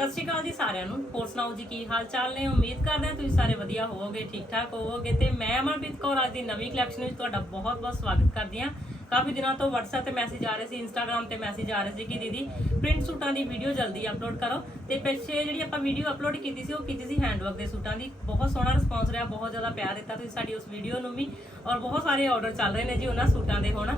ਸਤਿ ਸ਼੍ਰੀ ਅਕਾਲ ਜੀ ਸਾਰਿਆਂ ਨੂੰ। ਹੋਰ ਸੁਣਾਓ ਜੀ, ਕੀ ਹਾਲ ਚਾਲ ਨੇ? ਉਮੀਦ ਕਰਦੇ ਹਾਂ ਤੁਸੀਂ ਸਾਰੇ ਵਧੀਆ ਹੋਵੋਗੇ ਠੀਕ ਠਾਕ ਹੋਵੋਗੇ ਤੇ ਮੈਂ ਅਮਨਪ੍ਰੀਤ ਕੌਰ ਅੱਜ ਦੀ ਨਵੀਂ ਕਲੈਕਸ਼ਨ ਵਿੱਚ ਤੁਹਾਡਾ ਬਹੁਤ-ਬਹੁਤ ਸਵਾਗਤ ਕਰਦੀ ਹਾਂ। ਕਾਫੀ ਦਿਨਾਂ ਤੋਂ WhatsApp ਤੇ ਮੈਸੇਜ ਆ ਰਹੇ ਸੀ, Instagram ਤੇ ਮੈਸੇਜ ਆ ਰਹੇ ਸੀ ਕਿ ਦੀਦੀ ਪ੍ਰਿੰਟ ਸੂਟਾਂ ਦੀ ਵੀਡੀਓ ਜਲਦੀ ਅਪਲੋਡ ਕਰੋ ਤੇ ਪਿੱਛੇ ਜਿਹੜੀ ਆਪਾਂ ਵੀਡੀਓ ਅਪਲੋਡ ਕੀਤੀ ਸੀ, ਉਹ ਕੀਤੀ ਸੀ ਹੈਂਡਵਰਕ ਦੇ ਸੂਟਾਂ ਦੀ। ਬਹੁਤ ਸੋਹਣਾ ਰਿਸਪੌਂਸ ਰਿਹਾ, ਬਹੁਤ ਜ਼ਿਆਦਾ ਪਿਆਰ ਦਿੱਤਾ ਤੁਸੀਂ ਸਾਡੀ ਉਸ ਵੀਡੀਓ ਨੂੰ ਵੀ ਔਰ ਬਹੁਤ ਸਾਰੇ ਆਰਡਰ ਚੱਲ ਰਹੇ ਨੇ ਜੀ ਉਹਨਾਂ ਸੂਟਾਂ ਦੇ ਹੁਣ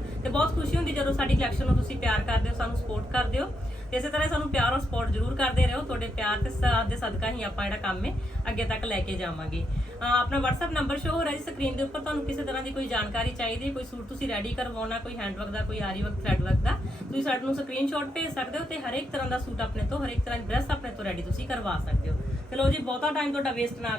ਤੇ ਬਹੁਤ ਖੁਸ਼ੀ ਹੁੰਦੀ ਜਦੋਂ ਸਾਡੀ ਕਲੈਕਸ਼ਨ ਨੂੰ ਤੁਸੀਂ ਪਿਆਰ ਕਰਦੇ ਹੋ, ਸਾਨੂੰ ਸਪੋਰਟ ਕਰਦੇ ਹੋ। ਇਸੇ ਤਰ੍ਹਾਂ ਸਾਨੂੰ ਪਿਆਰ ਔਰ ਸਪੋਰਟ ਜ਼ਰੂਰ ਕਰਦੇ ਰਹੋ। ਤੁਹਾਡੇ ਪਿਆਰ ਤੇ ਸਾਥ ਦੇ ਸਦਕਾ ਹੀ ਆਪਾਂ ਜਿਹੜਾ ਕੰਮ ਹੈ, ਅੱਗੇ ਤੱਕ ਲੈ ਕੇ ਜਾਵਾਂਗੇ। ਆਪਣਾ WhatsApp ਨੰਬਰ ਸ਼ੋ ਹੋ ਰਿਹਾ ਜੀ ਸਕਰੀਨ ਦੇ ਉੱਪਰ। ਤੁਹਾਨੂੰ ਕਿਸੇ ਤਰ੍ਹਾਂ ਦੀ ਕੋਈ ਜਾਣਕਾਰੀ ਚਾਹੀਦੀ ਕੋਈ ਸੂਟ ਤੁਸੀਂ ਰੈਡੀ ਕਰਵਾਉਣਾ, ਕੋਈ ਹੈਂਡਵਰਕ ਦਾ, ਕੋਈ ਆਰੀ ਵਰਕ ਥ੍ਰੈਡ ਵਰਕ ਦਾ, ਤੁਸੀਂ ਸਾਡੇ ਨੂੰ ਸਕਰੀਨਸ਼ਾਟ ਭੇਜ ਸਕਦੇ ਹੋ ਤੇ ਹਰੇਕ ਤਰ੍ਹਾਂ ਦਾ ਸੂਟ ਆਪਣੇ ਤੋਂ, ਹਰੇਕ ਤਰ੍ਹਾਂ ਦੀ ਡਰੈਸ ਆਪਣੇ ਤੋਂ ਰੈਡੀ ਤੁਸੀਂ ਕਰਵਾ ਸਕਦੇ ਹੋ। ਚਲੋ ਜੀ, ਬਹੁਤਾ ਟਾਈਮ ਤੁਹਾਡਾ ਵੇਸਟ ਨਾ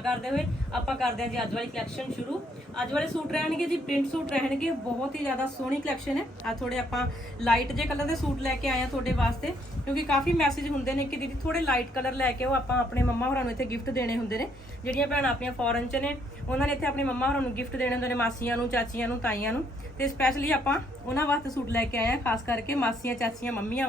ਕਰਦੇ ਹੋਏ, ਆਪਾਂ ਕਰਦੇ ਹਾਂ ਜੀ ਅੱਜ ਵਾਲੀ ਕਲੈਕਸ਼ਨ ਸ਼ੁਰੂ। ਅੱਜ ਵਾਲੇ ਸੂਟ ਰਹਿਣਗੇ ਜੀ, ਪ੍ਰਿੰਟ ਸੂਟ ਰਹਿਣਗੇ, ਬਹੁਤ ਹੀ ਜ਼ਿਆਦਾ ਸੋਹਣੀ ਕਲੈਕਸ਼ਨ ਹੈ। ਆ ਥੋੜੇ ਆਪਾਂ ਲਾਈਟ ਜੇ ਕਲਰ ਦੇ ਸੂਟ ਲੈ ਕੇ ਆਏ ਆ ਤੁਹਾਡੇ ਵਾਸਤੇ, ਕਿਉਂਕਿ ਕਾਫੀ ਮੈਸੇਜ ਹੁੰਦੇ ਨੇ ਕਿ ਦੀਦੀ ਥੋੜੇ ਲਾਈਟ ਕਲਰ ਲੈ ਕੇ ਉਹ ਆਪਾਂ ਆਪਣੇ ਮੰਮਾ ਹੋਰਾਂ ਨੂੰ ਇੱਥੇ ਗਿਫਟ ਦੇਣੇ ਹੁੰਦੇ ਨੇ। ਜਿਹੜੀਆਂ ਭੈਣਾਂ ਆਪਣੀਆਂ ਫੋਰਨ ਚ ਨੇ, ਉਹਨਾਂ ਨੇ ਇੱਥੇ ਆਪਣੇ ਮੰਮਾ ਹੋਰਾਂ ਨੂੰ ਗਿਫਟ ਦੇਣੇ ਹੁੰਦੇ ਨੇ, ਮਾਸੀਆਂ ਨੂੰ, ਚਾਚੀਆਂ ਨੂੰ, ਤਾਈਆਂ ਨੂੰ। ਤੇ ਸਪੈਸ਼ਲੀ ਆਪਾਂ ਉਹਨਾਂ ਵਾਸਤੇ ਸੂਟ ਲੈ ਕੇ ਆਏ ਆ ਖਾਸ ਕਰਕੇ ਮਾਸੀਆਂ, ਚਾਚੀਆਂ, ਮੰਮੀਆਂ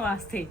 ਵਾਸਤੇ।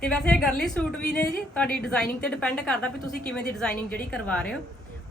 ਤੇ ਵੈਸੇ ਇਹ ਗਰਲੀ ਸੂਟ ਵੀ ਨੇ ਜੀ, ਤੁਹਾਡੀ ਡਿਜ਼ਾਈਨਿੰਗ ਤੇ ਡਿਪੈਂਡ ਕਰਦਾ ਵੀ ਤੁਸੀਂ ਕਿਵੇਂ ਦੀ ਡਿਜ਼ਾਈਨਿੰਗ ਜਿਹੜੀ ਕਰਵਾ ਰਹੇ ਹੋ।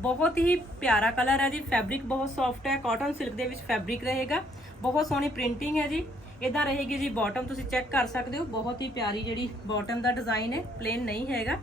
ਬਹੁਤ ਹੀ ਪਿਆਰਾ ਕਲਰ ਹੈ ਜੀ ਫੈਬਰਿਕ ਬਹੁਤ ਸੌਫਟ ਹੈ ਕਾਟਨ ਸਿਲਕ ਦੇ ਵਿੱਚ ਫੈਬਰਿਕ ਰਹੇਗਾ, ਬਹੁਤ ਸੋਹਣੀ ਪ੍ਰਿੰਟਿੰਗ ਹੈ ਜੀ ਇਦਾਂ ਰਹੇਗੀ ਜੀ ਬਾਟਮ ਤੁਸੀਂ ਚੈੱਕ ਕਰ ਸਕਦੇ ਹੋ, ਬਹੁਤ ਹੀ ਪਿਆਰੀ ਜਿਹੜੀ ਬਾਟਮ ਦਾ ਡਿਜ਼ਾਈਨ ਹੈ ਪਲੇਨ ਨਹੀਂ ਹੈਗਾ,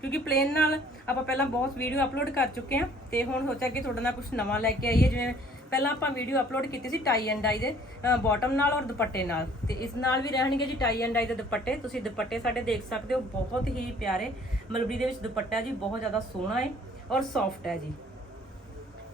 ਕਿਉਂਕਿ ਪਲੇਨ ਨਾਲ ਆਪਾਂ ਪਹਿਲਾਂ ਬਹੁਤ ਵੀਡੀਓ ਅਪਲੋਡ ਕਰ ਚੁੱਕੇ ਹਾਂ, ਤੇ ਹੁਣ ਸੋਚਿਆ ਕਿ ਤੁਹਾਡੇ ਨਾਲ ਕੁਝ ਨਵਾਂ ਲੈ ਕੇ ਆਈਏ, ਜਿਵੇਂ ਪਹਿਲਾਂ ਆਪਾਂ ਵੀਡੀਓ ਅਪਲੋਡ ਕੀਤੀ ਸੀ ਟਾਈ ਐਂਡ ਡਾਈ ਦੇ ਬਾਟਮ ਨਾਲ ਔਰ ਦੁਪੱਟੇ ਨਾਲ, ਤੇ ਇਸ ਨਾਲ ਵੀ ਰਹਿਣਗੇ ਜੀ ਟਾਈ ਐਂਡ ਡਾਈ ਦੇ ਦੁਪੱਟੇ, ਤੁਸੀਂ ਦੁਪੱਟੇ ਸਾਡੇ ਦੇਖ ਸਕਦੇ ਹੋ, ਬਹੁਤ ਹੀ ਪਿਆਰੇ, ਮਲਬਰੀ ਦੇ ਵਿੱਚ ਦੁਪੱਟਾ ਜੀ, ਬਹੁਤ ਜ਼ਿਆਦਾ ਸੋਹਣਾ ਹੈ ਔਰ ਸੌਫਟ ਹੈ ਜੀ।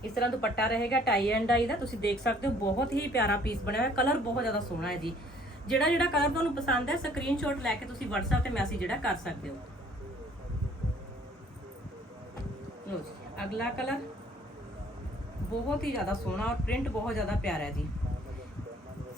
ਇਸ ਤਰ੍ਹਾਂ ਦੁਪੱਟਾ ਰਹੇਗਾ ਟਾਈ ਐਂਡ ਡਾਈ ਦਾ। ਤੁਸੀਂ ਦੇਖ ਸਕਦੇ ਹੋ, ਬਹੁਤ ਹੀ ਪਿਆਰਾ ਪੀਸ ਬਣਿਆ ਹੋਇਆ। ਕਲਰ ਬਹੁਤ ਜ਼ਿਆਦਾ ਸੋਹਣਾ ਹੈ ਜੀ। ਜਿਹੜਾ ਜਿਹੜਾ ਕਲਰ ਤੁਹਾਨੂੰ ਪਸੰਦ ਹੈ ਸਕਰੀਨਸ਼ਾਟ ਲੈ ਕੇ ਤੁਸੀਂ WhatsApp ਤੇ ਮੈਸੇਜ ਜਿਹੜਾ ਕਰ ਸਕਦੇ ਹੋ। ਲੋ ਜੀ, ਅਗਲਾ ਕਲਰ ਬਹੁਤ ਹੀ ਜ਼ਿਆਦਾ ਸੋਹਣਾ ਔਰ ਪ੍ਰਿੰਟ ਬਹੁਤ ਜ਼ਿਆਦਾ ਪਿਆਰਾ ਹੈ ਜੀ।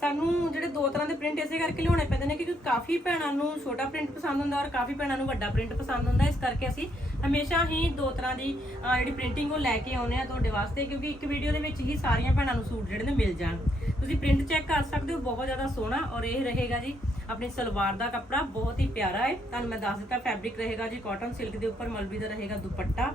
ਸਾਨੂੰ ਜਿਹੜੇ ਦੋ ਤਰ੍ਹਾਂ ਦੇ ਪ੍ਰਿੰਟ ਇਸੇ ਕਰਕੇ ਲਿਆਉਣੇ ਪੈਂਦੇ ਨੇ ਕਿਉਂਕਿ ਕਾਫੀ ਭੈਣਾਂ ਨੂੰ ਛੋਟਾ ਪ੍ਰਿੰਟ ਪਸੰਦ ਹੁੰਦਾ ਔਰ ਕਾਫੀ ਭੈਣਾਂ ਨੂੰ ਵੱਡਾ ਪ੍ਰਿੰਟ ਪਸੰਦ ਹੁੰਦਾ ਇਸ ਕਰਕੇ ਅਸੀਂ ਹਮੇਸ਼ਾ ਹੀ ਦੋ ਤਰ੍ਹਾਂ ਦੀ ਅਹ, ਜਿਹੜੀ ਪ੍ਰਿੰਟਿੰਗ ਉਹ ਲੈ ਕੇ ਆਉਨੇ ਆ ਤੁਹਾਡੇ ਵਾਸਤੇ ਕਿਉਂਕਿ ਇੱਕ ਵੀਡੀਓ ਦੇ ਵਿੱਚ ਹੀ ਸਾਰੀਆਂ ਭੈਣਾਂ ਨੂੰ ਸੂਟ ਜਿਹੜੇ ਨੇ ਮਿਲ ਜਾਣ। ਤੁਸੀਂ ਪ੍ਰਿੰਟ ਚੈੱਕ ਕਰ ਸਕਦੇ ਹੋ ਬਹੁਤ ਜ਼ਿਆਦਾ ਸੋਹਣਾ ਔਰ ਇਹ ਰਹੇਗਾ ਜੀ ਆਪਣੀ ਸਲਵਾਰ ਦਾ ਕੱਪੜਾ ਬਹੁਤ ਹੀ ਪਿਆਰਾ ਹੈ। ਤੁਹਾਨੂੰ ਮੈਂ ਦੱਸ ਦਿੱਤਾ ਫੈਬਰਿਕ ਰਹੇਗਾ ਜੀ ਕਾਟਨ ਸਿਲਕ ਦੇ ਉੱਪਰ ਮਲਬਰੀ ਦਾ ਰਹੇਗਾ ਦੁਪੱਟਾ।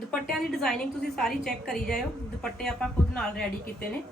ਦੁਪੱਟਿਆਂ ਦੀ ਡਿਜ਼ਾਈਨਿੰਗ ਤੁਸੀਂ ਸਾਰੀ ਚੈੱਕ ਕਰੀ ਜਾਇਓ। ਦੁਪੱਟੇ ਆਪਾਂ ਖੁਦ ਨਾਲ ਰੈਡੀ ਕੀਤੇ ਨੇ।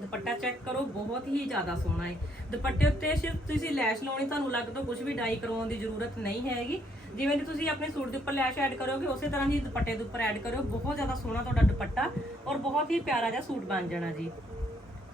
ਦੁਪੱਟਾ ਚੈੱਕ ਕਰੋ, ਬਹੁਤ ਹੀ ਜ਼ਿਆਦਾ ਸੋਹਣਾ ਹੈ। ਦੁਪੱਟੇ ਉੱਤੇ ਸਿਰਫ ਤੁਸੀਂ ਲੈਸ਼ ਲਾਉਣੀ, ਤੁਹਾਨੂੰ ਲੱਗ ਤੋਂ ਕੁਝ ਵੀ ਡਾਈ ਕਰਵਾਉਣ ਦੀ ਜ਼ਰੂਰਤ ਨਹੀਂ ਹੈਗੀ। ਜਿਵੇਂ ਕਿ ਤੁਸੀਂ ਆਪਣੇ ਸੂਟ ਦੇ ਉੱਪਰ ਲੈਸ਼ ਐਡ ਕਰੋਗੇ, ਉਸੇ ਤਰ੍ਹਾਂ ਹੀ ਦੁਪੱਟੇ ਦੇ ਉੱਪਰ ਐਡ ਕਰਿਓ। ਬਹੁਤ ਜ਼ਿਆਦਾ ਸੋਹਣਾ ਤੁਹਾਡਾ ਦੁਪੱਟਾ ਔਰ ਬਹੁਤ ਹੀ ਪਿਆਰਾ ਜਿਹਾ ਸੂਟ ਬਣ ਜਾਣਾ ਜੀ।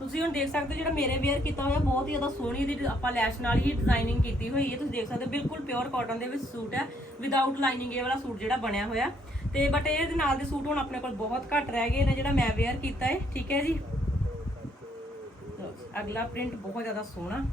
ਤੁਸੀਂ ਹੁਣ ਦੇਖ ਸਕਦੇ ਹੋ ਜਿਹੜਾ ਮੇਰੇ ਵੇਅਰ ਕੀਤਾ ਹੋਇਆ, ਬਹੁਤ ਹੀ ਜ਼ਿਆਦਾ ਸੋਹਣੀ ਦੀ ਆਪਾਂ ਲੈਸ਼ ਨਾਲ ਹੀ ਡਿਜ਼ਾਈਨਿੰਗ ਕੀਤੀ ਹੋਈ ਹੈ। ਤੁਸੀਂ ਦੇਖ ਸਕਦੇ ਹੋ, ਬਿਲਕੁਲ ਪਿਓਰ ਕਾਟਨ ਦੇ ਵਿੱਚ ਸੂਟ ਹੈ। ਵਿਦਆਊਟ ਲਾਈਨਿੰਗ ਇਹ ਵਾਲਾ ਸੂਟ ਜਿਹੜਾ ਬਣਿਆ ਹੋਇਆ। ਤੇ ਬਟ ਇਹਦੇ ਨਾਲ ਦੇ ਸੂਟ ਹੁਣ ਆਪਣੇ ਕੋਲ ਬਹੁਤ ਘੱਟ ਰਹਿ ਗਏ ਨੇ, ਜਿਹੜਾ ਮੈਂ ਵੇਅਰ ਕੀਤਾ ਹੈ। ਠੀਕ ਹੈ ਜੀ? ਅਗਲਾ ਪ੍ਰਿੰਟ ਬਹੁਤ ਜ਼ਿਆਦਾ ਸੋਹਣਾ।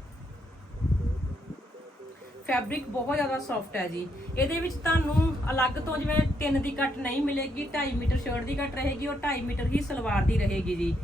ਫੈਬਰਿਕ ਬਹੁਤ ਜ਼ਿਆਦਾ ਸੌਫਟ ਹੈ ਜੀ। ਇਹਦੇ ਵਿੱਚ ਤੁਹਾਨੂੰ ਅਲੱਗ ਤੋਂ ਜਿਵੇਂ 3 ਦੀ ਕੱਟ ਨਹੀਂ ਮਿਲੇਗੀ 2.5 ਮੀਟਰ ਸ਼ਰਟ ਦੀ ਕੱਟ ਰਹੇਗੀ, ਔਰ 2.5 ਮੀਟਰ ਹੀ ਸਲਵਾਰ ਦੀ ਰਹੇਗੀ ਜੀ।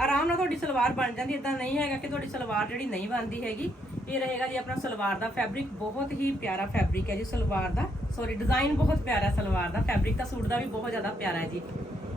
ਆਰਾਮ ਨਾਲ ਤੁਹਾਡੀ ਸਲਵਾਰ ਬਣ ਜਾਂਦੀ ਇਦਾਂ ਨਹੀਂ ਹੈਗਾ ਕਿ ਤੁਹਾਡੀ ਸਲਵਾਰ ਜਿਹੜੀ ਨਹੀਂ ਬਣਦੀ ਹੈਗੀ। ਇਹ ਰਹੇਗਾ ਜੀ ਆਪਣਾ ਸਲਵਾਰ ਦਾ ਫੈਬਰਿਕ ਬਹੁਤ ਹੀ ਪਿਆਰਾ ਫੈਬਰਿਕ ਹੈ ਜੀ ਸਲਵਾਰ ਦਾ। ਸੌਰੀ ਡਿਜ਼ਾਈਨ ਬਹੁਤ ਪਿਆਰਾ ਸਲਵਾਰ ਦਾ ਫੈਬਰਿਕ ਤਾਂ ਸੂਟ ਦਾ ਵੀ ਬਹੁਤ ਜ਼ਿਆਦਾ ਪਿਆਰਾ ਹੈ ਜੀ।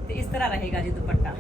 ਤੇ ਇਸ ਤਰ੍ਹਾਂ ਰਹੇਗਾ ਜੀ ਦੁਪੱਟਾ।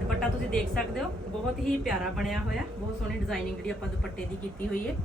ਦੁਪੱਟਾ ਤੁਸੀਂ ਦੇਖ ਸਕਦੇ ਹੋ, ਬਹੁਤ ਹੀ ਪਿਆਰਾ ਬਣਿਆ ਹੋਇਆ, ਬਹੁਤ ਸੋਹਣੀ ਡਿਜ਼ਾਈਨਿੰਗ ਜਿਹੜੀ ਆਪਾਂ ਦੁਪੱਟੇ ਦੀ ਕੀਤੀ ਹੋਈ ਹੈ।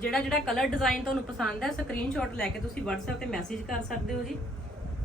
ਜਿਹੜਾ ਜਿਹੜਾ ਕਲਰ ਡਿਜ਼ਾਈਨ ਤੁਹਾਨੂੰ ਪਸੰਦ ਹੈ ਸਕਰੀਨਸ਼ਾਟ ਲੈ ਕੇ ਤੁਸੀਂ WhatsApp ਤੇ ਮੈਸੇਜ ਕਰ ਸਕਦੇ ਹੋ ਜੀ।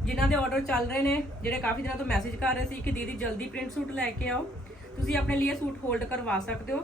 ਜਿਨ੍ਹਾਂ ਦੇ ਆਰਡਰ ਚੱਲ ਰਹੇ ਨੇ, ਜਿਹੜੇ ਕਾਫੀ ਦਿਨਾਂ ਤੋਂ ਮੈਸੇਜ ਕਰ ਰਹੇ ਸੀ ਕਿ ਦੀਦੀ ਜਲਦੀ ਪ੍ਰਿੰਟ ਸੂਟ ਲੈ ਕੇ ਆਓ। ਤੁਸੀਂ ਆਪਣੇ ਲਈ ਇਹ ਸੂਟ ਹੋਲਡ ਕਰਵਾ ਸਕਦੇ ਹੋ।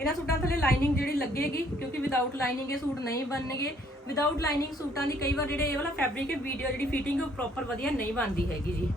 ਇਹਨਾਂ ਸੂਟਾਂ ਥੱਲੇ ਲਾਈਨਿੰਗ ਜਿਹੜੀ ਲੱਗੇਗੀ, ਕਿਉਂਕਿ ਵਿਦਆਊਟ ਲਾਈਨਿੰਗ ਇਹ ਸੂਟ ਨਹੀਂ ਬਣਨਗੇ। ਵਿਦਆਊਟ ਲਾਈਨਿੰਗ ਸੂਟਾਂ ਦੀ ਕਈ ਵਾਰ ਜਿਹੜੇ ਇਹ ਵਾਲਾ ਫੈਬਰਿਕ ਹੈ ਵੀਡੀਓ ਜਿਹੜੀ ਫਿਟਿੰਗ ਉਹ ਪ੍ਰੋਪਰ ਵਧੀਆ ਨਹੀਂ ਬਣਦੀ ਹੈਗੀ ਜੀ।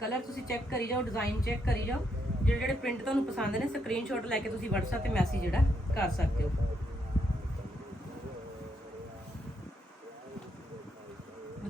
ਕਲਰ ਤੁਸੀਂ ਚੈੱਕ ਕਰੀ ਜਾਓ ਡਿਜ਼ਾਈਨ ਚੈੱਕ ਕਰੀ ਜਾਓ। ਜਿਹੜੇ ਜਿਹੜੇ ਪ੍ਰਿੰਟ ਤੁਹਾਨੂੰ ਪਸੰਦ ਨੇ ਸਕਰੀਨਸ਼ਾਟ ਲੈ ਕੇ ਤੁਸੀਂ WhatsApp ਤੇ ਮੈਸੇਜ ਜਿਹੜਾ ਕਰ ਸਕਦੇ ਹੋ।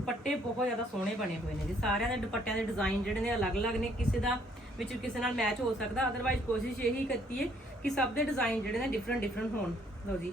ਦੁਪੱਟੇ ਬਹੁਤ ਜ਼ਿਆਦਾ ਸੋਹਣੇ ਬਣੇ ਹੋਏ ਨੇ ਜੀ। ਸਾਰਿਆਂ ਦੇ ਦੁਪੱਟਿਆਂ ਦੇ ਡਿਜ਼ਾਈਨ ਜਿਹੜੇ ਨੇ ਅਲੱਗ-ਅਲੱਗ ਨੇ, ਕਿਸੇ ਦਾ ਵਿੱਚ ਕਿਸੇ ਨਾਲ ਮੈਚ ਹੋ ਸਕਦਾ ਅਦਰਵਾਈਜ਼ ਕੋਸ਼ਿਸ਼ ਇਹੀ ਕੀਤੀ ਹੈ ਕਿ ਸਭ ਦੇ ਡਿਜ਼ਾਈਨ ਜਿਹੜੇ ਨੇ ਡਿਫਰੈਂਟ ਡਿਫਰੈਂਟ ਹੋਣ। ਲਓ ਜੀ,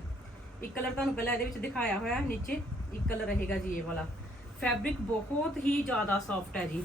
ਇੱਕ ਕਲਰ ਤੁਹਾਨੂੰ ਪਹਿਲਾਂ ਇਹਦੇ ਵਿੱਚ ਦਿਖਾਇਆ ਹੋਇਆ, ਨੀਚੇ ਇੱਕ ਕਲਰ ਰਹੇਗਾ ਜੀ ਇਹ ਵਾਲਾ। ਫੈਬਰਿਕ ਬਹੁਤ ਹੀ ਜ਼ਿਆਦਾ ਸੌਫਟ ਹੈ ਜੀ।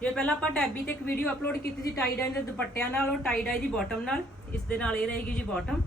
ਜੇ ਪਹਿਲਾਂ ਆਪਾਂ ਟੈਬੀ ਤੇ ਇੱਕ ਵੀਡੀਓ ਅਪਲੋਡ ਕੀਤੀ ਸੀ ਟਾਈ ਡਾਈ ਦੇ ਦੁਪੱਟਿਆਂ ਨਾਲ ਔਰ ਟਾਈ ਡਾਈ ਦੀ ਬਾਟਮ ਨਾਲ, ਇਸ ਦੇ ਨਾਲ ਇਹ ਰਹੇਗੀ ਜੀ ਬਾਟਮ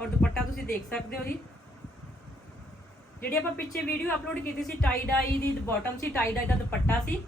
ਔਰ ਦੁਪੱਟਾ ਤੁਸੀਂ ਦੇਖ ਸਕਦੇ ਹੋ ਜੀ ਜਿਹੜੀ ਆਪਾਂ ਪਿੱਛੇ ਵੀਡੀਓ ਅਪਲੋਡ ਕੀਤੀ ਸੀ ਟਾਈ ਡਾਈ ਦੀ ਬਾਟਮ ਸੀ ਟਾਈ ਡਾਈ ਦਾ ਦੁਪੱਟਾ ਸੀ,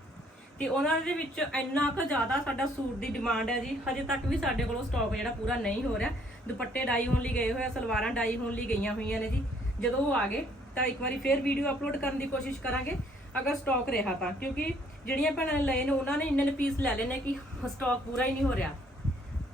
ਤੇ ਉਹਨਾਂ ਦੇ ਵਿੱਚ ਇੰਨਾ ਕੁ ਜ਼ਿਆਦਾ ਸਾਡਾ ਸੂਟ ਦੀ ਡਿਮਾਂਡ ਹੈ ਜੀ, ਹਜੇ ਤੱਕ ਵੀ ਸਾਡੇ ਕੋਲੋਂ ਸਟਾਕ ਜਿਹੜਾ ਪੂਰਾ ਨਹੀਂ ਹੋ ਰਿਹਾ। ਦੁਪੱਟੇ ਡਾਈ ਹੋਣ ਲਈ ਗਏ ਹੋਏ ਆ, ਸਲਵਾਰਾਂ ਡਾਈ ਹੋਣ ਲਈ ਗਈਆਂ ਹੋਈਆਂ ਨੇ ਜੀ। ਜਦੋਂ ਉਹ ਆ ਗਏ, ਤਾਂ ਇੱਕ ਵਾਰੀ ਫੇਰ ਵੀਡੀਓ ਅਪਲੋਡ ਕਰਨ ਦੀ ਕੋਸ਼ਿਸ਼ ਕਰਾਂਗੇ, ਅਗਰ ਸਟਾਕ ਰਿਹਾ ਤਾਂ। ਕਿਉਂਕਿ ਜਿਹੜੀਆਂ ਭੈਣਾਂ ਨੇ ਲਏ ਨੇ, ਉਹਨਾਂ ਨੇ ਇੰਨੇ ਨੇ ਪੀਸ ਲੈ ਲਏ ਨੇ ਕਿ ਸਟਾਕ ਪੂਰਾ ਹੀ ਨਹੀਂ ਹੋ ਰਿਹਾ।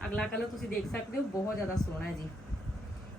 ਅਗਲਾ ਕਲਰ ਤੁਸੀਂ ਦੇਖ ਸਕਦੇ ਹੋ, ਬਹੁਤ ਜ਼ਿਆਦਾ ਸੋਹਣਾ ਹੈ ਜੀ।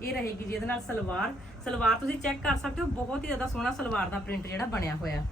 ਇਹ ਰਹੇਗੀ ਜੀ ਇਹਦੇ ਨਾਲ ਸਲਵਾਰ ਸਲਵਾਰ ਤੁਸੀਂ ਚੈੱਕ ਕਰ ਸਕਦੇ ਹੋ, ਬਹੁਤ ਹੀ ਜ਼ਿਆਦਾ ਸੋਹਣਾ ਸਲਵਾਰ ਦਾ ਪ੍ਰਿੰਟ ਜਿਹੜਾ ਬਣਿਆ ਹੋਇਆ।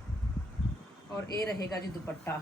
ਔਰ ਇਹ ਰਹੇਗਾ ਜੀ ਦੁਪੱਟਾ।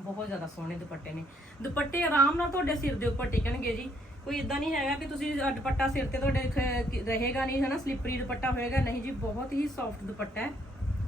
ਬਹੁਤ ਜ਼ਿਆਦਾ ਸੋਹਣੇ ਦੁਪੱਟੇ ਨੇ। ਦੁਪੱਟੇ ਆਰਾਮ ਨਾਲ ਤੁਹਾਡੇ ਸਿਰ ਦੇ ਉੱਪਰ ਟਿਕਣਗੇ ਜੀ। ਕੋਈ ਇਦਾਂ ਨਹੀਂ ਹੈਗਾ ਕਿ ਤੁਸੀਂ ਦੁਪੱਟਾ ਸਿਰ ਤੇ ਤੁਹਾਡੇ ਖ- ਕਿ- ਰਹੇਗਾ ਨਹੀਂ, ਹਨਾ ਸਲਿੱਪਰੀ ਦੁਪੱਟਾ ਹੋਏਗਾ। ਨਹੀਂ ਜੀ, ਬਹੁਤ ਹੀ ਸੌਫਟ ਦੁਪੱਟਾ ਹੈ।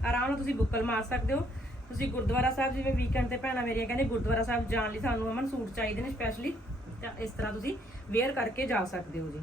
ਆਰਾਮ ਨਾਲ ਤੁਸੀਂ ਬੁੱਕਲ ਮਾਰ ਸਕਦੇ ਹੋ। ਤੁਸੀਂ ਗੁਰਦੁਆਰਾ ਸਾਹਿਬ, ਜਿਵੇਂ ਵੀਕਐਂਡ ਤੇ ਭੈਣਾਂ ਮੇਰੀਆਂ ਕਹਿੰਦੇ ਗੁਰਦੁਆਰਾ ਸਾਹਿਬ ਜਾਣ ਲਈ ਸਾਨੂੰ ਅਮਨ ਸੂਟ ਚਾਹੀਦੇ ਨੇ ਸਪੈਸ਼ਲੀ ਤਾਂ ਇਸ ਤਰ੍ਹਾਂ ਤੁਸੀਂ ਵੇਅਰ ਕਰਕੇ ਜਾ ਸਕਦੇ ਹੋ ਜੀ।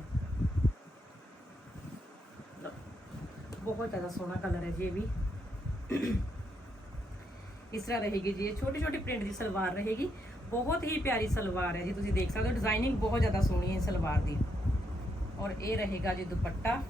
ਲਓ। ਬਹੁਤ ਜ਼ਿਆਦਾ ਸੋਹਣਾ ਕਲਰ ਹੈ ਜੀ ਇਹ ਵੀ। ਇਸ ਤਰ੍ਹਾਂ ਰਹੇਗੀ ਜੀ, ਇਹ ਛੋਟੀ ਛੋਟੀ ਪ੍ਰਿੰਟ ਦੀ ਸਲਵਾਰ ਰਹੇਗੀ। ਬਹੁਤ ਹੀ ਪਿਆਰੀ ਸਲਵਾਰ ਹੈ ਜੀ, ਤੁਸੀਂ ਦੇਖ ਸਕਦੇ ਹੋ ਡਿਜ਼ਾਈਨਿੰਗ ਬਹੁਤ ਜ਼ਿਆਦਾ ਸੋਹਣੀ ਹੈ ਇਸ ਸਲਵਾਰ ਦੀ। ਔਰ ਇਹ ਰਹੇਗਾ ਜੀ ਦੁਪੱਟਾ।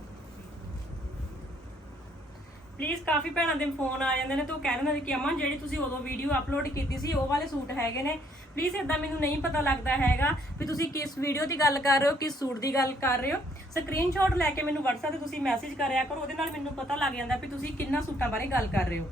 ਪਲੀਜ਼ ਕਾਫੀ ਭੈਣਾਂ ਦੇ ਫੋਨ ਆ ਜਾਂਦੇ ਨੇ, ਤੇ ਉਹ ਕਹਿ ਦਿੰਦੇ ਨੇ ਕਿ ਅਮਨ, ਜਿਹੜੀ ਤੁਸੀਂ ਉਦੋਂ ਵੀਡੀਓ ਅਪਲੋਡ ਕੀਤੀ ਸੀ, ਉਹ ਵਾਲੇ ਸੂਟ ਹੈਗੇ ਨੇ। ਪਲੀਜ਼ ਇਦਾਂ ਮੈਨੂੰ ਨਹੀਂ ਪਤਾ ਲੱਗਦਾ ਹੈਗਾ ਵੀ ਤੁਸੀਂ ਕਿਸ ਵੀਡੀਓ ਦੀ ਗੱਲ ਕਰ ਰਹੇ ਹੋ, ਕਿਸ ਸੂਟ ਦੀ ਗੱਲ ਕਰ ਰਹੇ ਹੋ। ਸਕਰੀਨਸ਼ਾਟ ਲੈ ਕੇ ਮੈਨੂੰ WhatsApp ਤੇ ਤੁਸੀਂ ਮੈਸੇਜ ਕਰਿਆ ਕਰੋ, ਉਹਦੇ ਨਾਲ ਮੈਨੂੰ ਪਤਾ ਲੱਗ ਜਾਂਦਾ ਵੀ ਤੁਸੀਂ ਕਿੰਨਾ ਸੂਟਾਂ ਬਾਰੇ ਗੱਲ ਕਰ ਰਹੇ ਹੋ।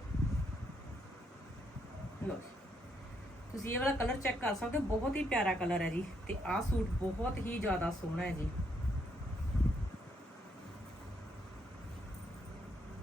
ਲਓ ਤੁਸੀਂ ਇਹ ਵਾਲਾ ਕਲਰ ਚੈੱਕ ਕਰ ਸਕਦੇ ਹੋ, ਬਹੁਤ ਹੀ ਪਿਆਰਾ ਕਲਰ ਹੈ ਜੀ, ਤੇ ਆਹ ਸੂਟ ਬਹੁਤ ਹੀ ਜ਼ਿਆਦਾ ਸੋਹਣਾ ਹੈ ਜੀ।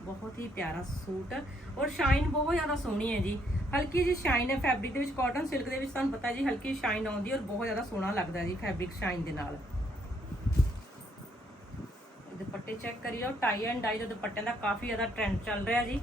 ਬਹੁਤ ਹੀ ਪਿਆਰਾ ਸੂਟ ਔਰ ਸ਼ਾਈਨ ਬਹੁਤ ਜ਼ਿਆਦਾ ਸੋਹਣੀ ਹੈ ਜੀ। ਹਲਕੀ ਜਿਹੀ ਸ਼ਾਈਨ ਹੈ ਫੈਬਰਿਕ ਦੇ ਵਿੱਚ ਕਾਟਨ ਸਿਲਕ ਦੇ ਵਿੱਚ, ਤੁਹਾਨੂੰ ਪਤਾ ਜੀ, ਹਲਕੀ ਸ਼ਾਈਨ ਆਉਂਦੀ ਔਰ ਬਹੁਤ ਜ਼ਿਆਦਾ ਸੋਹਣਾ ਲੱਗਦਾ ਜੀ ਫੈਬਰਿਕ ਸ਼ਾਈਨ ਦੇ ਨਾਲ। ਦੁਪੱਟੇ ਚੈੱਕ ਕਰੀ ਜਾਓ ਟਾਈ ਐਂਡ ਡਾਈ ਦੇ ਦੁਪੱਟਿਆਂ ਦਾ ਕਾਫੀ ਜ਼ਿਆਦਾ ਟ੍ਰੈਂਡ ਚੱਲ ਰਿਹਾ ਜੀ।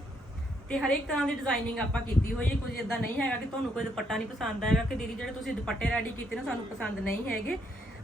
ਤੇ ਹਰੇਕ ਤਰ੍ਹਾਂ ਦੀ ਡਿਜ਼ਾਈਨਿੰਗ ਆਪਾਂ ਕੀਤੀ ਹੋਈ ਹੈ, ਕੁਝ ਇਦਾਂ ਨਹੀਂ ਹੈਗਾ ਕਿ ਤੁਹਾਨੂੰ ਕੋਈ ਦੁਪੱਟਾ ਨਹੀਂ ਪਸੰਦ ਆਏਗਾ, ਕਿ ਦੀਦੀ ਜਿਹੜੇ ਤੁਸੀਂ ਦੁਪੱਟੇ ਰੈਡੀ ਕੀਤੇ ਨੇ, ਸਾਨੂੰ ਪਸੰਦ ਨਹੀਂ ਹੈਗੇ।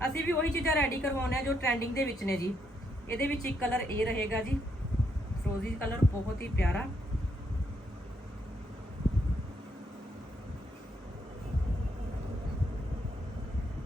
ਅਸੀਂ ਵੀ ਉਹੀ ਚੀਜ਼ਾਂ ਰੈਡੀ ਕਰਵਾਉਂਦੇ ਆ ਜੋ ਟ੍ਰੈਂਡਿੰਗ ਦੇ ਵਿੱਚ ਨੇ ਜੀ। ਇਹਦੇ ਵਿੱਚ ਇੱਕ ਕਲਰ ਇਹ ਰਹੇਗਾ ਜੀ। ਫਰੋਜ਼ੀ ਕਲਰ ਬਹੁਤ ਹੀ ਪਿਆਰਾ।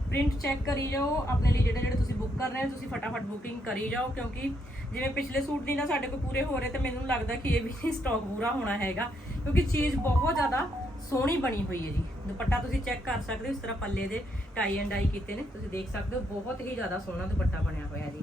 ਪ੍ਰਿੰਟ ਚੈੱਕ ਕਰੀ ਜਾਓ, ਆਪਣੇ ਲਈ ਜਿਹੜੇ ਜਿਹੜੇ ਤੁਸੀਂ ਬੁੱਕ ਕਰ ਰਹੇ ਹੋ, ਤੁਸੀਂ ਫਟਾਫਟ ਬੁਕਿੰਗ ਕਰੀ ਜਾਓ, ਕਿਉਂਕਿ ਜਿਵੇਂ ਪਿਛਲੇ ਸੂਟ ਨਹੀਂ ਨਾ ਸਾਡੇ ਕੋਲ ਪੂਰੇ ਹੋ ਰਹੇ ਤੇ ਮੈਨੂੰ ਲੱਗਦਾ ਕਿ ਇਹ ਵੀ ਨਹੀਂ ਸਟਾਕ ਪੂਰਾ ਹੋਣਾ ਹੈਗਾ, ਕਿਉਂਕਿ ਚੀਜ਼ ਬਹੁਤ ਜ਼ਿਆਦਾ ਸੋਹਣੀ ਬਣੀ ਹੋਈ ਹੈ ਜੀ। ਦੁਪੱਟਾ ਤੁਸੀਂ ਚੈੱਕ ਕਰ ਸਕਦੇ ਹੋ, ਇਸ ਤਰ੍ਹਾਂ ਪੱਲੇ ਦੇ ਟਾਈ ਐਂਡ ਡਾਈ ਕੀਤੇ ਨੇ, ਤੁਸੀਂ ਦੇਖ ਸਕਦੇ ਹੋ, ਬਹੁਤ ਹੀ ਜ਼ਿਆਦਾ ਸੋਹਣਾ ਦੁਪੱਟਾ ਬਣਿਆ ਹੋਇਆ ਜੀ।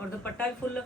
ਔਰ ਦੁਪੱਟਾ ਵੀ ਫੁੱਲ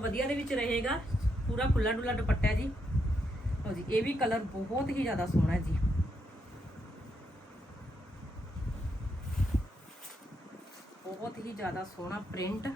ਵਧੀਆ ਦੇ ਵਿੱਚ ਰਹੇਗਾ। ਪੂਰਾ ਖੁੱਲਾ ਡੁੱਲਾ ਦੁਪੱਟਾ ਹੈ ਜੀ। ਲਓ ਜੀ, ਇਹ ਵੀ ਕਲਰ ਬਹੁਤ ਹੀ ਜ਼ਿਆਦਾ ਸੋਹਣਾ ਹੈ ਜੀ। ਬਹੁਤ ਹੀ ਜ਼ਿਆਦਾ ਸੋਹਣਾ ਪ੍ਰਿੰਟ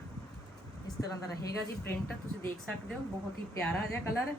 ਇਸ ਤਰ੍ਹਾਂ ਦਾ ਰਹੇਗਾ ਜੀ ਪ੍ਰਿੰਟ। ਤੁਸੀਂ ਦੇਖ ਸਕਦੇ ਹੋ, ਬਹੁਤ ਹੀ ਪਿਆਰਾ ਜਿਹਾ ਕਲਰ।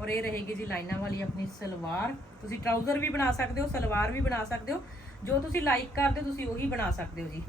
ਔਰ ਇਹ ਰਹੇਗੀ ਜੀ ਲਾਈਨਾਂ ਵਾਲੀ ਆਪਣੀ ਸਲਵਾਰ। ਤੁਸੀਂ ਟਰਾਊਜ਼ਰ ਵੀ ਬਣਾ ਸਕਦੇ ਹੋ, ਸਲਵਾਰ ਵੀ ਬਣਾ ਸਕਦੇ ਹੋ। ਜੋ ਤੁਸੀਂ ਲਾਈਕ ਕਰਦੇ ਹੋ, ਤੁਸੀਂ ਉਹੀ ਬਣਾ ਸਕਦੇ ਹੋ ਜੀ।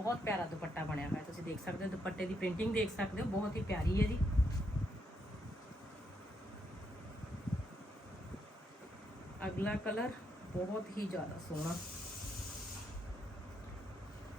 ਬਹੁਤ ਪਿਆਰਾ ਦੁਪੱਟਾ ਬਣਿਆ ਹੋਇਆ, ਤੁਸੀਂ ਦੇਖ ਸਕਦੇ ਹੋ, ਦੁਪੱਟੇ ਦੀ ਪ੍ਰਿੰਟਿੰਗ ਦੇਖ ਸਕਦੇ ਹੋ, ਬਹੁਤ ਹੀ ਪਿਆਰੀ ਹੈ ਜੀ। ਅਗਲਾ ਕਲਰ ਬਹੁਤ ਹੀ ਜ਼ਿਆਦਾ ਸੋਹਣਾ।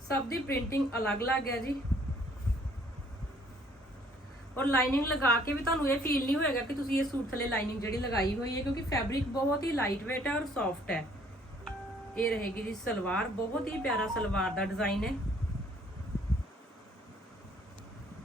ਸਭ ਦੀ ਪ੍ਰਿੰਟਿੰਗ ਅਲੱਗ-ਅਲੱਗ ਹੈ ਜੀ। ਔਰ ਲਾਈਨਿੰਗ ਲਗਾ ਕੇ ਵੀ ਤੁਹਾਨੂੰ ਇਹ ਫੀਲ ਨਹੀਂ ਹੋਏਗਾ ਕਿ ਤੁਸੀਂ ਇਹ ਸੂਟ ਥੱਲੇ ਲਾਈਨਿੰਗ ਜਿਹੜੀ ਲਗਾਈ ਹੋਈ ਹੈ, ਕਿਉਂਕਿ ਫੈਬਰਿਕ ਬਹੁਤ ਹੀ ਲਾਈਟ weight ਹੈ ਔਰ ਸੌਫਟ ਹੈ। ਇਹ ਰਹੇਗੀ ਜੀ ਸਲਵਾਰ, ਬਹੁਤ ਹੀ ਪਿਆਰਾ ਸਲਵਾਰ ਦਾ ਡਿਜ਼ਾਈਨ ਹੈ।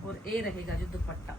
ਔਰ ਇਹ ਰਹੇਗਾ ਜੀ ਦੁਪੱਟਾ।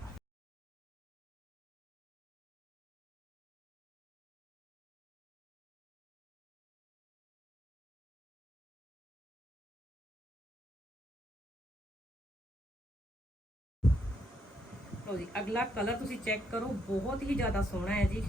ਲਓ ਜੀ, ਅਗਲਾ ਕਲਰ ਤੁਸੀਂ ਚੈੱਕ ਕਰੋ, ਬਹੁਤ ਹੀ ਜ਼ਿਆਦਾ ਸੋਹਣਾ ਹੈ ਜੀ।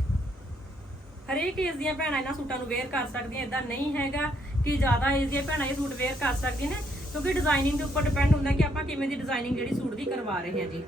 ਹਰੇਕ ਏਜ ਦੀਆਂ ਭੈਣਾਂ ਇਹਨਾਂ ਸੂਟਾਂ ਨੂੰ ਵੇਅਰ ਕਰ ਸਕਦੀਆਂ ਇਦਾਂ ਨਹੀਂ ਹੈਗਾ ਕਿ ਜ਼ਿਆਦਾ ਏਜ ਦੀਆਂ ਭੈਣਾਂ ਇਹ ਸੂਟ ਵੇਅਰ ਕਰ ਸਕਦੀਆਂ ਨੇ। ਕਿਉਂਕਿ ਡਿਜ਼ਾਈਨਿੰਗ ਦੇ ਉੱਪਰ ਡਿਪੈਂਡ ਹੁੰਦਾ ਕਿ ਆਪਾਂ ਕਿਵੇਂ ਦੀ ਡਿਜ਼ਾਈਨਿੰਗ ਜਿਹੜੀ ਸੂਟ ਦੀ ਕਰਵਾ ਰਹੇ ਹਾਂ ਜੀ।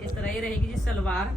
ਇਸ ਤਰ੍ਹਾਂ ਇਹ ਰਹੇਗੀ ਜੀ ਸਲਵਾਰ।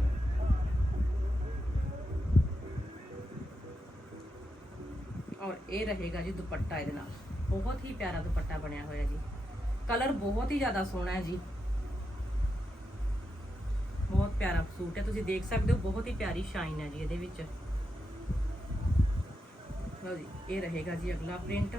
ਔਰ ਇਹ ਰਹੇਗਾ ਜੀ ਦੁਪੱਟਾ ਇਹਦੇ ਨਾਲ। ਬਹੁਤ ਹੀ ਪਿਆਰਾ ਦੁਪੱਟਾ ਬਣਿਆ ਹੋਇਆ ਜੀ। ਕਲਰ ਬਹੁਤ ਹੀ ਜ਼ਿਆਦਾ ਸੋਹਣਾ ਹੈ ਜੀ। ਬਹੁਤ ਪਿਆਰਾ ਸੂਟ ਹੈ। ਤੁਸੀਂ ਦੇਖ ਸਕਦੇ ਹੋ ਬਹੁਤ ਹੀ ਪਿਆਰੀ ਸ਼ਾਈਨ ਹੈ ਜੀ ਇਹਦੇ ਵਿੱਚ। ਲਓ ਜੀ, ਇਹ ਰਹੇਗਾ ਜੀ ਅਗਲਾ ਪ੍ਰਿੰਟ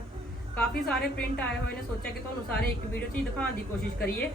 ਕਾਫੀ ਸਾਰੇ ਪ੍ਰਿੰਟ ਆਏ ਹੋਏ ਨੇ, ਸੋਚਿਆ ਕਿ ਤੁਹਾਨੂੰ ਸਾਰੇ ਇੱਕ ਵੀਡੀਓ 'ਚ ਹੀ ਦਿਖਾਉਣ ਦੀ ਕੋਸ਼ਿਸ਼ ਕਰੀਏ।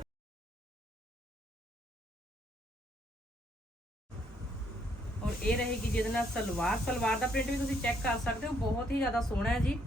ਔਰ ਇਹ ਰਹੇਗੀ ਜਿਹਦੇ ਨਾਲ ਸਲਵਾਰ ਸਲਵਾਰ ਦਾ ਪ੍ਰਿੰਟ ਵੀ ਤੁਸੀਂ ਚੈੱਕ ਕਰ ਸਕਦੇ ਹੋ, ਬਹੁਤ ਹੀ ਜ਼ਿਆਦਾ ਸੋਹਣਾ ਹੈ ਜੀ।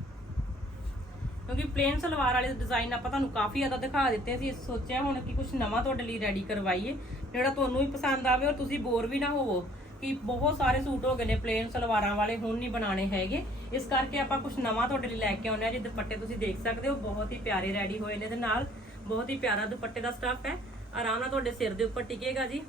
ਕਿਉਂਕਿ ਪਲੇਨ ਸਲਵਾਰ ਵਾਲੇ ਡਿਜ਼ਾਈਨ ਆਪਾਂ ਤੁਹਾਨੂੰ ਕਾਫੀ ਜ਼ਿਆਦਾ ਦਿਖਾ ਦਿੱਤੇ ਸੀ ਸੋਚਿਆ ਹੁਣ ਕਿ ਕੁਝ ਨਵਾਂ ਤੁਹਾਡੇ ਲਈ ਰੈਡੀ ਕਰਵਾਈਏ। ਜਿਹੜਾ ਤੁਹਾਨੂੰ ਵੀ ਪਸੰਦ ਆਵੇ ਔਰ ਤੁਸੀਂ ਬੋਰ ਵੀ ਨਾ ਹੋਵੋ। ਕਿ ਬਹੁਤ ਸਾਰੇ ਸੂਟ ਹੋ ਗਏ ਨੇ ਪਲੇਨ ਸਲਵਾਰਾਂ ਵਾਲੇ, ਹੁਣ ਨਹੀਂ ਬਣਾਣੇ ਹੈਗੇ। ਇਸ ਕਰਕੇ ਆਪਾਂ ਕੁਝ ਨਵਾਂ ਤੁਹਾਡੇ ਲਈ ਲੈ ਕੇ ਆਉਂਦੇ ਆ ਜੇ ਦੁਪੱਟੇ ਤੁਸੀਂ ਦੇਖ ਸਕਦੇ ਹੋ, ਬਹੁਤ ਹੀ ਪਿਆਰੇ ਰੈਡੀ ਹੋਏ ਨੇ ਇਹਦੇ ਨਾਲ। ਬਹੁਤ ਹੀ ਪਿਆਰਾ ਦੁਪੱਟੇ ਦਾ ਸਟੱਫ ਹੈ। ਆਰਾਮ ਨਾਲ ਤੁਹਾਡੇ ਸਿਰ ਦੇ ਉੱਪਰ ਟਿਕੇਗਾ ਜੀ।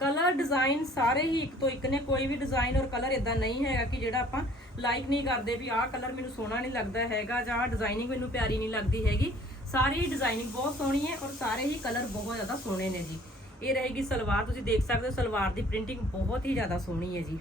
ਕਲਰ ਡਿਜ਼ਾਈਨ ਸਾਰੇ ਹੀ ਇੱਕ ਤੋਂ ਇੱਕ ਨੇ, ਕੋਈ ਵੀ ਡਿਜ਼ਾਈਨ ਔਰ ਕਲਰ ਇਦਾਂ ਨਹੀਂ ਹੈਗਾ ਕਿ ਜਿਹੜਾ ਆਪਾਂ ਲਾਈਕ ਨਹੀਂ ਕਰਦੇ ਵੀ ਆਹ ਕਲਰ ਮੈਨੂੰ ਸੋਹਣਾ ਨਹੀਂ ਲੱਗਦਾ ਹੈਗਾ ਜਾਂ ਆਹ ਡਿਜ਼ਾਈਨਿੰਗ ਮੈਨੂੰ ਪਿਆਰੀ ਨਹੀਂ ਲੱਗਦੀ ਹੈਗੀ। ਸਾਰੀ ਡਿਜ਼ਾਈਨਿੰਗ ਬਹੁਤ ਸੋਹਣੀ ਹੈ ਔਰ ਸਾਰੇ ਹੀ ਕਲਰ ਬਹੁਤ ਜ਼ਿਆਦਾ ਸੋਹਣੇ ਨੇ ਜੀ। ਇਹ ਰਹੇਗੀ ਸਲਵਾਰ, ਤੁਸੀਂ ਦੇਖ ਸਕਦੇ ਹੋ ਸਲਵਾਰ ਦੀ ਪ੍ਰਿੰਟਿੰਗ ਬਹੁਤ ਹੀ ਜ਼ਿਆਦਾ ਸੋਹਣੀ ਹੈ ਜੀ।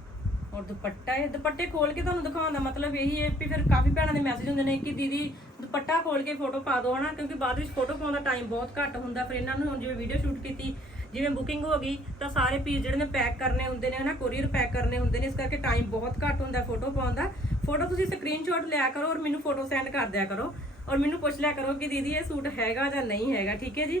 ਔਰ ਦੁਪੱਟਾ ਇਹ, ਦੁਪੱਟੇ ਖੋਲ ਕੇ ਤੁਹਾਨੂੰ ਦਿਖਾਉਣ ਦਾ ਮਤਲਬ ਇਹੀ ਹੈ ਵੀ ਫਿਰ ਕਾਫੀ ਭੈਣਾਂ ਦੇ ਮੈਸੇਜ ਹੁੰਦੇ ਨੇ ਕਿ ਦੀਦੀ ਦੁਪੱਟਾ ਖੋਲ ਕੇ ਫੋਟੋ ਪਾ ਦਿਓ ਹਨਾ, ਕਿਉਂਕਿ ਬਾਅਦ ਵਿੱਚ ਫੋਟੋ ਪਾਉਣ ਦਾ ਟਾਈਮ ਬਹੁਤ ਘੱਟ ਹੁੰਦਾ। ਫਿਰ ਇਹਨਾਂ ਨੂੰ ਹੁਣ ਜਿਵੇਂ ਵੀਡੀਓ ਸ਼ੂਟ ਕੀਤੀ, ਜਿਵੇਂ ਬੁਕਿੰਗ ਹੋ ਗਈ, ਤਾਂ ਸਾਰੇ ਪੀਸ ਜਿਹੜੇ ਨੇ ਪੈਕ ਕਰਨੇ ਹੁੰਦੇ ਨੇ ਹਨਾ ਕੋਰੀਅਰ ਪੈਕ ਕਰਨੇ ਹੁੰਦੇ ਨੇ, ਇਸ ਕਰਕੇ ਟਾਈਮ ਬਹੁਤ ਘੱਟ ਹੁੰਦਾ ਫੋਟੋ ਪਾਉਣ ਦਾ। ਫੋਟੋ ਤੁਸੀਂ ਸਕਰੀਨਸ਼ਾਟ ਲਿਆ ਕਰੋ ਔਰ ਮੈਨੂੰ ਫੋਟੋ ਸੈਂਡ ਕਰ ਦਿਆ ਕਰੋ। ਔਰ ਮੈਨੂੰ ਪੁੱਛ ਲਿਆ ਕਰੋ ਕਿ ਦੀਦੀ ਇਹ ਸੂਟ ਹੈਗਾ ਜਾਂ ਨਹੀਂ ਹੈਗਾ, ਠੀਕ ਹੈ ਜੀ?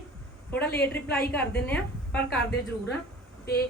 ਥੋੜਾ ਲੇਟ ਰਿਪਲਾਈ ਕਰ ਦਿੰਨੇ ਆ ਪਰ ਕਰਦੇ ਜ਼ਰੂਰ ਆ ਤੇ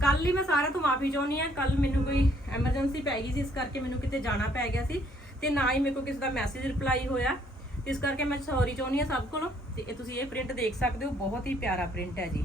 ਕੱਲ ਹੀ ਮੈਂ ਸਾਰਿਆਂ ਤੋਂ ਮਾਫੀ ਚਾਹੁੰਦੀ ਆ ਕੱਲ ਮੈਨੂੰ ਕੋਈ ਐਮਰਜੈਂਸੀ ਪੈ ਗਈ ਸੀ, ਇਸ ਕਰਕੇ ਮੈਨੂੰ ਕਿਤੇ ਜਾਣਾ ਪੈ ਗਿਆ ਸੀ ਤੇ ਨਾ ਹੀ ਮੇਰੇ ਕੋਲ ਕਿਸੇ ਦਾ ਮੈਸੇਜ ਰਿਪਲਾਈ ਹੋਇਆ। ਤੇ ਇਸ ਕਰਕੇ ਮੈਂ ਸੌਰੀ ਚਾਹੁੰਦੀ ਆ ਸਭ ਕੋਲੋਂ। ਤੇ ਇਹ ਤੁਸੀਂ ਇਹ ਪ੍ਰਿੰਟ ਦੇਖ ਸਕਦੇ ਹੋ, ਬਹੁਤ ਹੀ ਪਿਆਰਾ ਪ੍ਰਿੰਟ ਹੈ ਜੀ।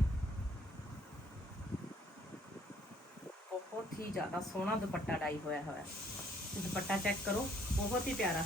ਬਹੁਤ ਹੀ ਜ਼ਿਆਦਾ ਸੋਹਣਾ ਦੁਪੱਟਾ ਡਾਈ ਹੋਇਆ ਹੋਇਆ। ਦੁਪੱਟਾ ਚੈੱਕ ਕਰੋ, ਬਹੁਤ ਹੀ ਪਿਆਰਾ।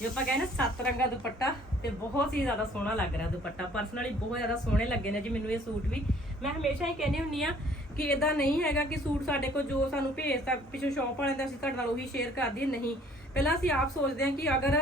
ਜੇ ਆਪਾਂ ਕਹਿੰਦੇ ਨਾ ਸੱਤ ਰੰਗਾ ਦੁਪੱਟਾ, ਤੇ ਬਹੁਤ ਹੀ ਜ਼ਿਆਦਾ ਸੋਹਣਾ ਲੱਗ ਰਿਹਾ ਦੁਪੱਟਾ। ਪਰਸਨਲੀ ਬਹੁਤ ਜ਼ਿਆਦਾ ਸੋਹਣੇ ਲੱਗੇ ਨੇ ਜੀ ਮੈਨੂੰ ਇਹ ਸੂਟ ਵੀ। ਮੈਂ ਹਮੇਸ਼ਾ ਹੀ ਕਹਿੰਦੀ ਹੁੰਨੀ ਆ ਕਿ ਇਦਾਂ ਨਹੀਂ ਹੈਗਾ ਕਿ ਸੂਟ ਸਾਡੇ ਕੋਲ ਜੋ ਸਾਨੂੰ ਭੇਜਦਾ ਪਿੱਛੋਂ ਸ਼ੌਪ ਵਾਲਿਆਂ ਦਾ ਅਸੀਂ ਤੁਹਾਡੇ ਨਾਲ ਉਹੀ ਸ਼ੇਅਰ ਕਰਦੀ ਨਹੀਂ। ਪਹਿਲਾਂ ਅਸੀਂ ਆਪ ਸੋਚਦੇ ਹਾਂ ਕਿ ਅਗਰ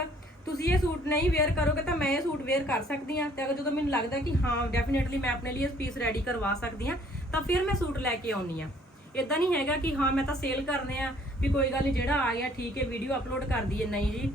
ਤੁਸੀਂ ਇਹ ਸੂਟ ਨਹੀਂ ਵੇਅਰ ਕਰੋਗੇ ਤਾਂ ਮੈਂ ਇਹ ਸੂਟ ਵੇਅਰ ਕਰ ਸਕਦੀ ਹਾਂ। ਤੇ ਅਗਰ ਜਦੋਂ ਮੈਨੂੰ ਲੱਗਦਾ ਕਿ ਹਾਂ ਡੈਫੀਨਿਟਲੀ ਮੈਂ ਆਪਣੇ ਲਈ ਇਹ ਪੀਸ ਰੈਡੀ ਕਰਵਾ ਸਕਦੀ ਹਾਂ, ਤਾਂ ਫਿਰ ਮੈਂ ਸੂਟ ਲੈ ਕੇ ਆਉਣੀ ਆ ਇਦਾਂ ਨਹੀਂ ਹੈਗਾ ਕਿ ਹਾਂ, ਮੈਂ ਤਾਂ ਸੇਲ ਕਰਨੇ ਆ ਵੀ ਕੋਈ ਗੱਲ ਨਹੀਂ ਜਿਹੜਾ ਆ ਗਿਆ ਠੀਕ ਹੈ ਵੀਡੀਓ ਅਪਲੋਡ ਕਰ ਦਈਏ। ਨਹੀਂ ਜੀ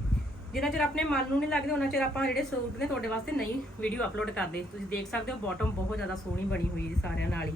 ਜਿੰਨਾ ਚਿਰ ਆਪਣੇ ਮਨ ਨੂੰ ਨਹੀਂ ਲੱਗਦੇ, ਉਹਨਾਂ ਚਿਰ ਆਪਾਂ ਜਿਹੜੇ ਸੂਟ ਨੇ ਤੁਹਾਡੇ ਵਾਸਤੇ ਨਹੀਂ ਵੀਡੀਓ ਅਪਲੋਡ ਕਰਦੇ। ਤੁਸੀਂ ਦੇਖ ਸਕਦੇ ਹੋ ਬਾਟਮ ਬਹੁਤ ਜ਼ਿਆਦਾ ਸੋਹਣੀ ਬਣੀ ਹੋਈ ਹੈ ਸਾਰਿਆਂ ਨਾਲ ਹੀ।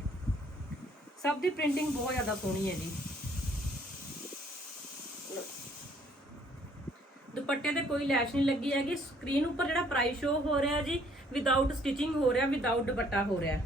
ਸਭ ਦੀ ਪ੍ਰਿੰਟਿੰਗ ਬਹੁਤ ਜ਼ਿਆਦਾ ਸੋਹਣੀ ਹੈ ਜੀ। ਦੁਪੱਟੇ ਤੇ ਕੋਈ ਲੈਸ਼ ਨਹੀਂ ਲੱਗੀ ਹੈਗੀ। ਸਕਰੀਨ ਉੱਪਰ ਜਿਹੜਾ ਪ੍ਰਾਈਸ ਸ਼ੋ ਹੋ ਰਿਹਾ ਜੀ ਵਿਦਆਊਟ ਸਟਿਚਿੰਗ ਹੋ ਰਿਹਾ ਵਿਦਆਊਟ ਦੁਪੱਟਾ ਹੋ ਰਿਹਾ।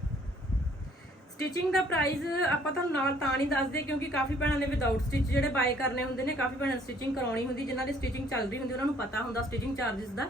ਸਟਿਚਿੰਗ ਦਾ ਪ੍ਰਾਈਸ ਆਪਾਂ ਤੁਹਾਨੂੰ ਨਾਲ ਤਾਂ ਨਹੀਂ ਦੱਸਦੇ, ਕਿਉਂਕਿ ਕਾਫੀ ਭੈਣਾਂ ਨੇ ਵਿਦਆਊਟ ਸਟਿਚ ਜਿਹੜੇ ਬਾਏ ਕਰਨੇ ਹੁੰਦੇ ਨੇ, ਕਾਫੀ ਭੈਣਾਂ ਨੇ ਸਟਿਚਿੰਗ ਕਰਾਉਣੀ ਹੁੰਦੀ, ਜਿਨ੍ਹਾਂ ਦੀ ਸਟਿਚਿੰਗ ਚੱਲ ਰਹੀ ਹੁੰਦੀ, ਉਹਨਾਂ ਨੂੰ ਪਤਾ ਹੁੰਦਾ ਸਟਿਚਿੰਗ ਚਾਰजेस ਦਾ।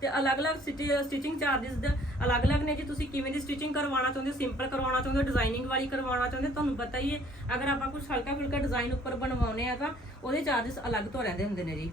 ਤੇ ਅਲੱਗ-ਅਲੱਗ ਸਟਿਚਿੰਗ ਚਾਰजेस ਦਾ ਅਲੱਗ-ਅਲੱਗ ਨੇ ਜੀ, ਤੁਸੀਂ ਕਿਵੇਂ ਦੀ ਸਟਿਚਿੰਗ ਕਰਵਾਉਣਾ ਚਾਹੁੰਦੇ ਹੋ ਸਿੰਪਲ ਕਰਵਾਉਣਾ ਚਾਹੁੰਦੇ ਹੋ ਡਿਜ਼ਾਈਨਿੰਗ ਵਾਲੀ ਕਰਵਾਉਣਾ ਚਾਹੁੰਦੇ ਹੋ, ਤੁਹਾਨੂੰ ਪਤਾ ਹੀ ਹੈ, ਅਗਰ ਆਪਾਂ ਕੁਝ ਹਲਕਾ-ਫੁਲਕਾ ਡਿਜ਼ਾਈਨ ਉੱਪਰ ਬਣਵਾਉਨੇ ਆ ਤਾਂ ਉਹਦੇ ਚਾਰजेस ਅਲੱਗ ਤੋਂ ਰਹਿੰਦੇ ਹੁੰਦੇ ਨੇ ਜੀ।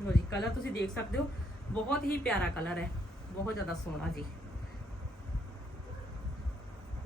ਲੋ ਜੀ ਕਲਰ ਤੁਸੀਂ ਦੇਖ ਸਕਦੇ ਹੋ, ਬਹੁਤ ਹੀ ਪਿਆਰਾ ਕਲਰ ਹੈ, ਬਹੁਤ ਜ਼ਿਆਦਾ ਸੋਹਣਾ ਜੀ।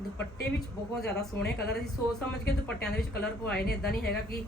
ਦੁਪੱਟੇ ਵਿੱਚ ਬਹੁਤ ਜ਼ਿਆਦਾ ਸੋਹਣੇ ਕਲਰ ਅਸੀਂ ਸੋਚ ਸਮਝ ਕੇ ਦੁਪੱਟਿਆਂ ਦੇ ਵਿੱਚ ਕਲਰ ਪਵਾਏ ਨੇ ਇਦਾਂ ਨਹੀਂ ਹੈਗਾ ਕਿ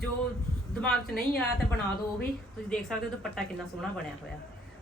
ਜੋ ਦਿਮਾਗ 'ਚ ਨਹੀਂ ਆਇਆ ਤਾਂ ਬਣਾ ਦਿਓ ਉਹ ਵੀ। ਤੁਸੀਂ ਦੇਖ ਸਕਦੇ ਹੋ ਦੁਪੱਟਾ ਕਿੰਨਾ ਸੋਹਣਾ ਬਣਿਆ ਹੋਇਆ।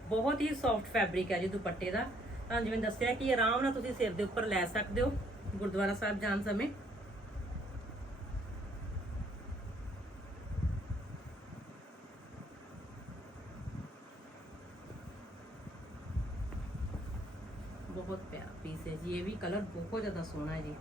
ਬਹੁਤ ਹੀ ਸੌਫਟ ਫੈਬਰਿਕ ਹੈ ਜੀ ਦੁਪੱਟੇ ਦਾ। ਤਾਂ ਜਿਵੇਂ ਦੱਸਿਆ ਕਿ ਆਰਾਮ ਨਾਲ ਤੁਸੀਂ ਸਿਰ ਦੇ ਉੱਪਰ ਲੈ ਸਕਦੇ ਹੋ ਗੁਰਦੁਆਰਾ ਸਾਹਿਬ ਜਾਣ ਸਮੇਂ। ਪਿਆ, ਪੀਸ ਹੈ ਜੀ, ਇਹ ਵੀ ਕਲਰ ਬਹੁਤ ਜ਼ਿਆਦਾ ਸੋਹਣਾ ਹੈ ਜੀ।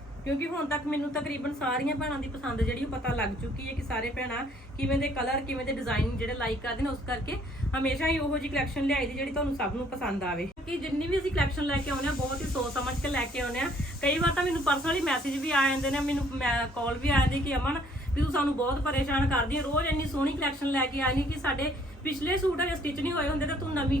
ਕਿਉਂਕਿ ਹੁਣ ਤੱਕ ਮੈਨੂੰ ਤਕਰੀਬਨ ਸਾਰੀਆਂ ਭੈਣਾਂ ਦੀ ਪਸੰਦ ਜਿਹੜੀ ਉਹ ਪਤਾ ਲੱਗ ਚੁੱਕੀ ਹੈ ਕਿ ਸਾਰੇ ਭੈਣਾਂ ਕਿਵੇਂ ਦੇ ਕਲਰ ਕਿਵੇਂ ਦੇ ਡਿਜ਼ਾਈਨ ਜਿਹੜੇ ਲਾਈਕ ਕਰਦੇ ਨੇ, ਉਸ ਕਰਕੇ ਹਮੇਸ਼ਾ ਹੀ ਉਹੋ ਜੀ ਕਲੈਕਸ਼ਨ ਲਿਆਈ ਦੀ ਜਿਹੜੀ ਤੁਹਾਨੂੰ ਸਭ ਨੂੰ ਪਸੰਦ ਆਵੇ। ਕਿ ਜਿੰਨੀ ਵੀ ਅਸੀਂ ਕਲੈਕਸ਼ਨ ਲੈ ਕੇ ਆਉਂਦੇ ਆ ਬਹੁਤ ਹੀ ਸੋਚ ਸਮਝ ਕੇ ਲੈ ਕੇ ਆਉਂਦੇ ਆ ਕਈ ਵਾਰ ਤਾਂ ਮੈਨੂੰ ਪਰਸਨਲੀ ਮੈਸੇਜ ਵੀ ਆ ਜਾਂਦੇ ਨੇ, ਮੈਨੂੰ ਕਾਲ ਵੀ ਆ ਜਾਂਦੀ ਕਿ ਅਮਨ, ਵੀ ਤੂੰ ਸਾਨੂੰ ਬਹੁਤ ਪਰੇਸ਼ਾਨ ਕਰਦੀ ਹੈ। ਰੋਜ਼ ਇੰਨੀ ਸੋਹਣੀ ਕਲੈਕਸ਼ਨ ਲੈ ਕੇ ਆਣੀ ਕਿ ਸਾਡੇ ਪਿਛਲੇ ਸੂਟ ਅਜੇ ਸਟਿਚ ਨਹੀਂ ਹੋਏ ਹੁੰਦੇ ਤਾਂ ਤੂੰ ਨਵੀਂ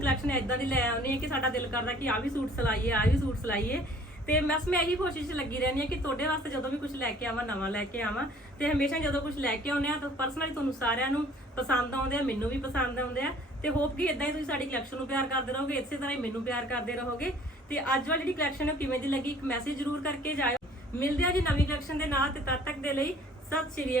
ਕਲੈਕਸ਼ਨ ਐਦਾਂ ਦੀ ਲੈ ਆਉਣੀ ਹੈ ਕਿ ਸਾਡਾ ਦਿਲ ਕਰਦਾ ਕਿ ਆ ਵੀ ਸੂਟ ਸਿਲਾਈਏ ਆ ਵੀ ਸੂਟ ਸਿਲਾਈਏ। ਤੇ ਬਸ ਮੈਂ ਇਹੀ ਕੋਸ਼ਿਸ਼ ਲੱਗੀ ਰਹਿੰਦੀ ਹਾਂ ਕਿ ਤੁਹਾਡੇ ਵਾਸਤੇ ਜਦੋਂ ਵੀ ਕੁਝ ਲੈ ਕੇ ਆਵਾਂ, ਨਵਾਂ ਲੈ ਕੇ ਆਵਾਂ। ਤੇ ਹਮੇਸ਼ਾ ਜਦੋਂ ਕੁਝ ਲੈ ਕੇ ਆਉਂਦੇ ਆ ਤਾਂ ਪਰਸਨਲੀ ਤੁਹਾਨੂੰ ਸਾਰਿਆਂ ਨੂੰ ਪਸੰਦ ਆਉਂਦੇ ਆ, ਮੈਨੂੰ ਵੀ ਪਸੰਦ ਆਉਂਦੇ ਆ। ਤੇ ਹੋਪ ਕਿ ਇਦਾਂ ਹੀ ਤੁਸੀਂ ਸਾਡੀ ਕਲੈਕਸ਼ਨ ਨੂੰ ਪਿਆਰ ਕਰਦੇ ਰਹੋਗੇ, ਇਸੇ ਤਰ੍ਹਾਂ ਹੀ ਮੈਨੂੰ ਪਿਆਰ ਕਰਦੇ ਰਹੋਗੇ। ਤੇ ਅੱਜ ਵਾਲੀ ਜਿਹੜੀ ਕਲੈਕਸ਼ਨ ਹੈ ਕਿਵੇਂ ਦੀ ਲੱਗੀ, ਇੱਕ ਮੈਸੇਜ ਜ਼ਰੂਰ ਕਰਕੇ ਜਾਇਓ। ਮਿਲਦੇ ਆ ਜੀ ਨਵੀਂ ਕਲੈਕਸ਼ਨ ਦੇ ਨਾਲ ਤੇ ਤਦ ਤੱਕ ਦੇ ਲਈ ਸਤਿ ਸ਼੍ਰੀ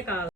ਅਕਾਲ।